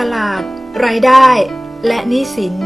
ตลาด รายได้ และหนี้สิน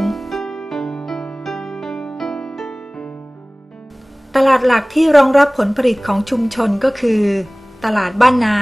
ตลาดหลักที่รองรับผลผลิตของชุมชนก็คือ ตลาดบ้านนา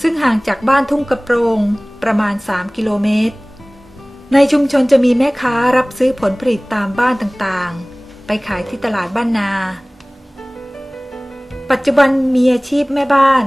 ซึ่งห่างจากบ้านทุ่งกระโปรงประมาณ 3 กิโลเมตร ในชุมชนจะมีแม่ค้ารับซื้อผลผลิตตามบ้านต่างๆ ไปขายที่ตลาดบ้านนา ปัจจุบันมีอาชีพแม่บ้าน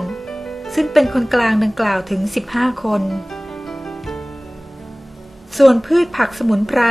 ซึ่งเป็นคนกลางดังกล่าวถึง 15 คน ส่วนพืชผักสมุนไพร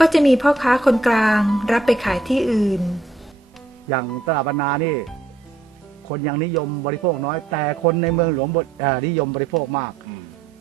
ก็จะมีพ่อค้าคนกลางรับไปขายที่อื่น อย่างตลาดบรรนานี่ คนยังนิยมบริโภคน้อย แต่คนในเมืองหลวงบเอ่อนิยมบริโภคมาก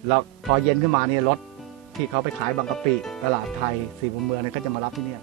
แล้วพอเย็นขึ้นมาเนี่ยรถที่เขาไปขายบางกะปิตลาดไทยสี่มุมเมืองเนี่ยเขาจะมารับที่เนี่ย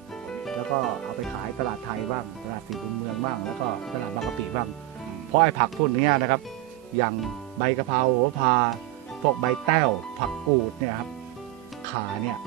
แล้วก็เอาไปขายตลาดไทยบ้างตลาดสี่มุมเมืองบ้างแล้วก็ตลาดบางกะปิบ้าง เพราะไอ้ผักพวกเนี้ยนะครับ อย่างใบกะเพราโหระพาพวกใบแต้วผักกูดเนี่ยครับ ขาเนี่ย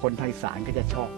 คนไทยสารก็จะชอบ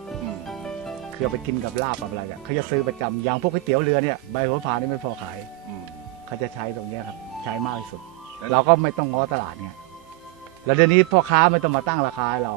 คือเอาไปกินกับลาบกับอะไรอะเขาจะซื้อประจำอย่างพวกก๋วยเตี๋ยวเรือเนี่ยใบโหระพานี่ไม่พอขาย เขาจะใช้ตรงเนี้ยครับ ใช้มากที่สุด แล้ว เราก็ไม่ต้องง้อตลาดไงแล้วเดี๋ยวนี้พ่อค้าไม่ต้องมาตั้งราคาให้เรา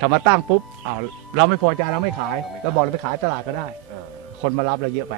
ถ้ามาตั้งปุ๊บอ้าวเราไม่พอใจเราไม่ขายเราบอกเราไปขายตลาดก็ได้ คนมารับเราเยอะไป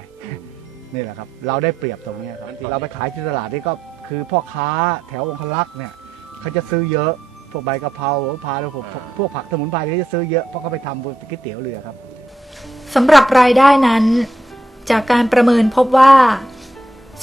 นี่แหละครับ เราได้เปรียบตรงเนี้ยครับงั้นตอนนี้เราไปขายที่ตลาดนี่ก็คือพ่อค้าแถวองคลักษ์เนี่ยเขาจะซื้อเยอะ พวกใบกะเพราโหระพาแล้วพวกพวกผักสมุนไพรเขาจะซื้อเยอะเพราะเขาไปทำบนก๋วยเตี๋ยวเรือครับสำหรับรายได้นั้น จากการประเมินพบว่า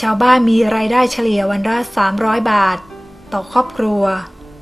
ชาวบ้านมีรายได้เฉลี่ยวันละ300 บาท ต่อครอบครัว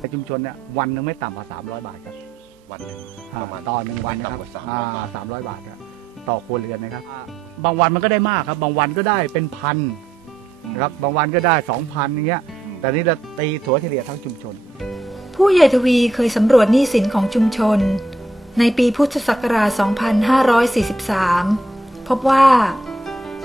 ในชุมชนเนี่ยวันหนึงไม่ต่ำกว่า300 บาทครับวันหนึ่งอ่าประมาณต่อหนึ่งวันนะครับไม่ต่ำกว่า300บาทสามร้อยบาทครับต่อครัวเรือนนะครับอ่าบางวันมันก็ได้มากครับ บางวันก็ได้เป็นพันนะครับบางวันก็ได้สองพันอย่างเงี้ย แต่นี่เราตีถัวเฉลี่ยทั้งชุมชน ผู้ใหญ่ทวีเคยสำรวจหนี้สินของชุมชน ในปีพุทธศักราช 2543 พบว่า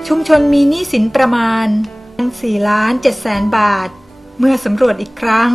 ชุมชนมีหนี้สินประมาณ 4 ล้าน7แสนบาท เมื่อสำรวจอีกครั้ง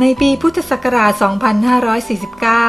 ในปีพุทธศักราช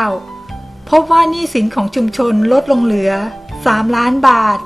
2549 พบว่าหนี้สินของชุมชนลดลงเหลือ 3 ล้านบาท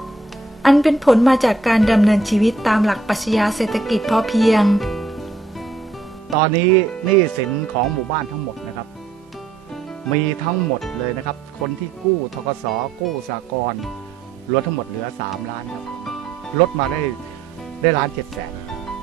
อันเป็นผลมาจากการดำเนินชีวิตตามหลักปรัชญาเศรษฐกิจพอเพียง ตอนนี้หนี้สินของหมู่บ้านทั้งหมดนะครับ มีทั้งหมดเลยนะครับ คนที่กู้ทกสกู้สากลรวมทั้งหมดเหลือ 3 ล้านครับลดมาได้ได้ล้านเจ็ดแสน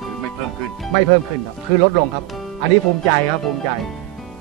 คือไม่เพิ่มขึ้น ไม่เพิ่มขึ้นครับ คือลดลงครับ อันนี้ภูมิใจครับภูมิใจ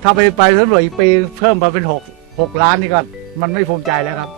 ถ้าไปไปสำรวจอีกปีเพิ่มมาเป็นหกหกล้านนี่ก็มันไม่ภูมิใจแล้วครับ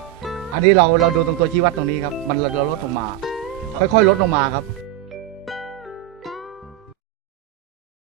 อันนี้เราเราดูตรงตัวชี้วัดตรงนี้ครับ มันเราลดลงมา ค่อยๆ ลดลงมาครับ